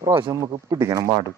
പ്രാവശ്യം നമുക്ക് പിടിക്കണം പാട്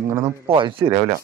ഇങ്ങനൊന്നും പോയ ശരിയാവില്ല.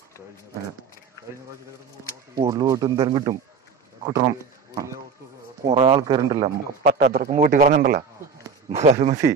കൂടുതൽ പോയിട്ട് എന്തായാലും കിട്ടും. കിട്ടണം. കുറെ ആൾക്കാരുണ്ടല്ലോ. നമുക്ക് പറ്റാത്തവരൊക്കെ വീട്ടിൽ കളഞ്ഞിട്ടുണ്ടല്ലോ. അത് മതി.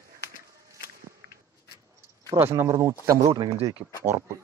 പ്രാവശ്യം നമ്പർ നൂറ്റമ്പത് കിട്ടണമെങ്കിൽ ജയിക്കും. ഉറപ്പ്.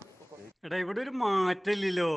എടാ ഇവിടെ ഒരു മാറ്റമില്ലല്ലോ.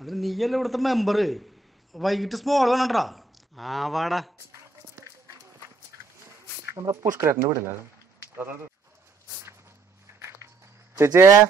അതിന് നീയല്ലേ ഇവിടുത്തെ മെമ്പർ വൈകിട്ട് സ്മോൾ വേണട്ടാ ആ വാടാ. നമ്മുടെ പുഷ്കരേട്ടന്റെ വീടല്ല ചേച്ചിയെ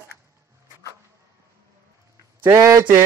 ചേച്ചി.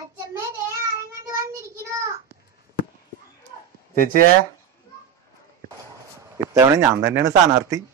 അച്ഛമ്മേ ദേ ആരെങ്ങാണ്ട് വന്നിരിക്കണു ചേച്ചിയെ ഇത്തവണ ഞാൻ തന്നെയാണ് സ്ഥാനാർത്ഥി.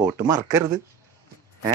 വോട്ട് മറക്കരുത്. ഏ?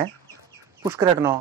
പുഷ്കരേട്ടനോ?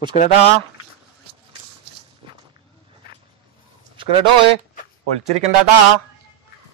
പുഷ്കരേട്ടാ. പുഷ്കരേട്ടോ ഒളിച്ചിരിക്കണ്ടാട്ടാ.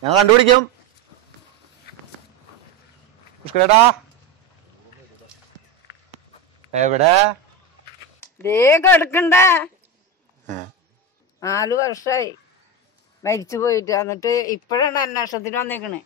ഞാൻ കണ്ടുപിടിക്കും. പുഷ്കരേട്ടാ. എവിടെ? ദേ കിടക്കണ്ട നാലു വർഷമായി മരിച്ചു പോയിട്ട് എന്നിട്ട് ഇപ്പോഴാണ് അന്വേഷണത്തിന് വന്നേക്കണേ.